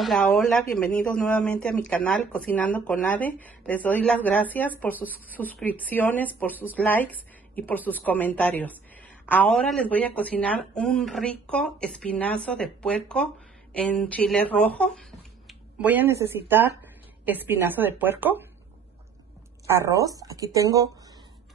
Hola, hola, bienvenidos nuevamente a mi canal Cocinando con Ade. Les doy las gracias por sus suscripciones, por sus likes y por sus comentarios. Ahora les voy a cocinar un rico espinazo de puerco en chile rojo. Voy a necesitar espinazo de puerco, arroz. Aquí tengo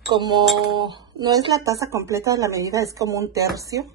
como, no es la taza completa de la medida, es como un tercio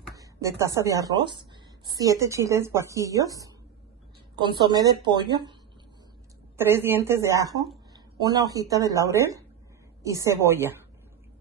de taza de arroz. Siete chiles guajillos, consomé de pollo, tres dientes de ajo, una hojita de laurel y cebolla.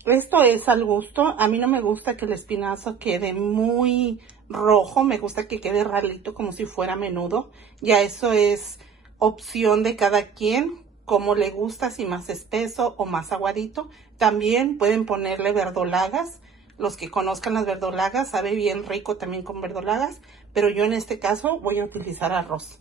Esto es al gusto. A mí no me gusta que el espinazo quede muy rojo. Me gusta que quede ralito como si fuera menudo. Ya eso es opción de cada quien. Como le gusta, si más espeso o más aguadito. También pueden ponerle verdolagas. Los que conozcan las verdolagas, sabe bien rico también con verdolagas. Pero yo en este caso voy a utilizar arroz.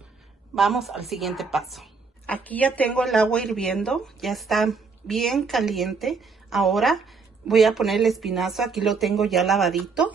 Vamos al siguiente paso. Aquí ya tengo el agua hirviendo, ya está bien caliente. Ahora voy a poner el espinazo, aquí lo tengo ya lavadito.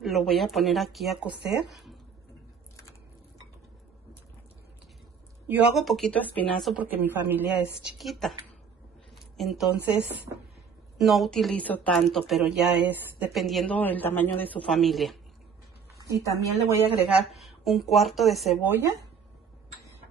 Lo voy a poner aquí a cocer. Yo hago poquito espinazo porque mi familia es chiquita. Entonces no utilizo tanto, pero ya es dependiendo del tamaño de su familia. Y también le voy a agregar un cuarto de cebolla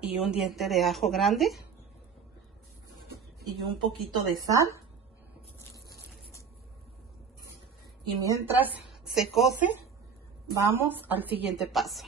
y un diente de ajo grande y un poquito de sal. Y mientras se cose, vamos al siguiente paso.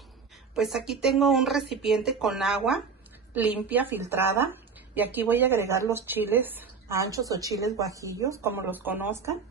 Pues aquí tengo un recipiente con agua limpia, filtrada. Y aquí voy a agregar los chiles anchos o chiles guajillos, como los conozcan.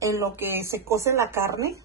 En lo que se cose la carne,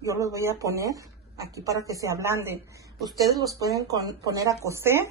yo los voy a poner aquí para que se ablanden. Ustedes los pueden poner a cocer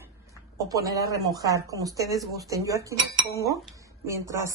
o poner a remojar, como ustedes gusten. Yo aquí los pongo mientras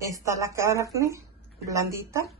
está la carne blandita.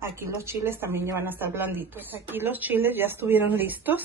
Aquí los chiles también ya van a estar blanditos. Aquí los chiles ya estuvieron listos.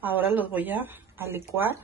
Ahora los voy a, a licuar.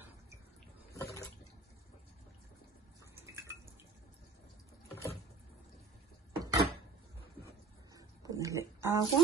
Agua.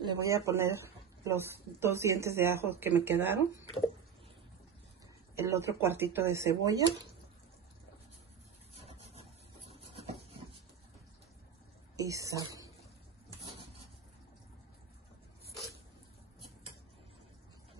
Le voy a poner los dos dientes de ajo que me quedaron, el otro cuartito de cebolla, y sal.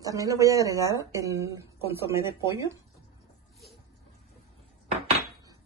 También le voy a agregar el consomé de pollo.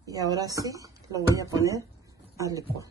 Y ahora sí lo voy a poner a licuar.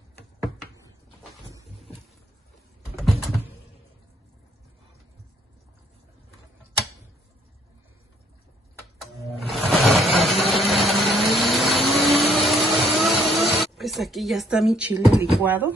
Pues aquí ya está mi chile licuado.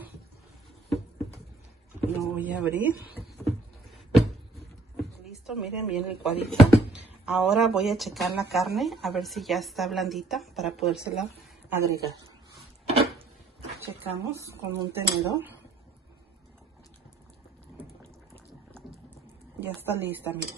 Lo voy a abrir. Listo, miren, bien licuadito. Ahora voy a checar la carne, a ver si ya está blandita para podérsela agregar. Checamos con un tenedor. Ya está lista, miren.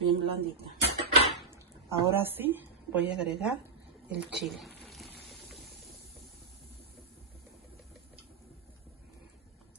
Bien blandita. Ahora sí, voy a agregar el chile.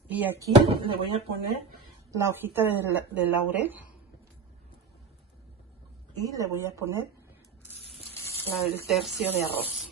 Y aquí le voy a poner la hojita de, laurel. Y le voy a poner el tercio de arroz.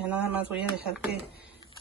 Ya nada más voy a dejar que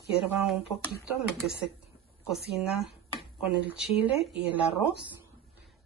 hierva un poquito lo que se cocina con el chile y el arroz.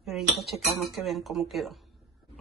Y ahorita checamos que vean cómo quedó.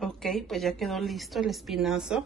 Ok, pues ya quedó listo el espinazo.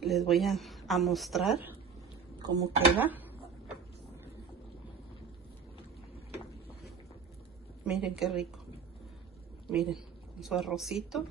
Les voy a a mostrar cómo queda. Miren qué rico. Miren, su arrocito.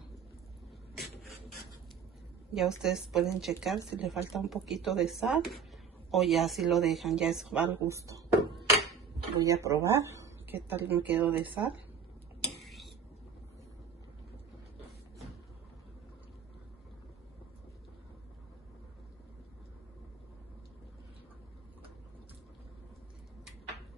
Ya ustedes pueden checar si le falta un poquito de sal o ya si lo dejan, ya va al gusto. Voy a probar qué tal me quedó de sal.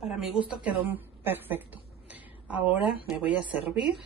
Para mi gusto quedó perfecto. Ahora me voy a servir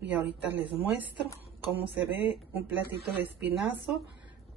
y ahorita les muestro cómo se ve un platito de espinazo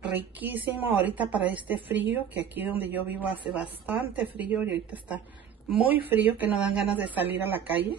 riquísimo ahorita para este frío, que aquí donde yo vivo hace bastante frío y ahorita está muy frío que no dan ganas de salir a la calle.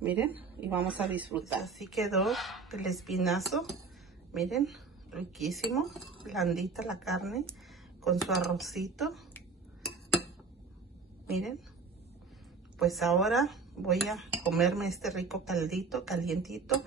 Miren, y vamos a disfrutar. Así quedó el espinazo. Miren, riquísimo, blandita la carne con su arrocito. Miren, pues ahora voy a comerme este rico caldito, calientito.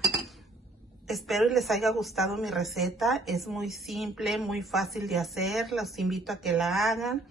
Espero les haya gustado mi receta. Es muy simple, muy fácil de hacer. Los invito a que la hagan.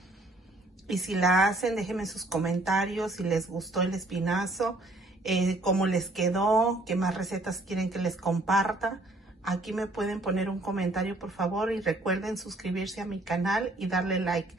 Y si la hacen, déjenme sus comentarios si les gustó el espinazo, eh, cómo les quedó, qué más recetas quieren que les comparta. Aquí me pueden poner un comentario, por favor, y recuerden suscribirse a mi canal y darle like.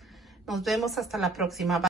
Nos vemos hasta la próxima.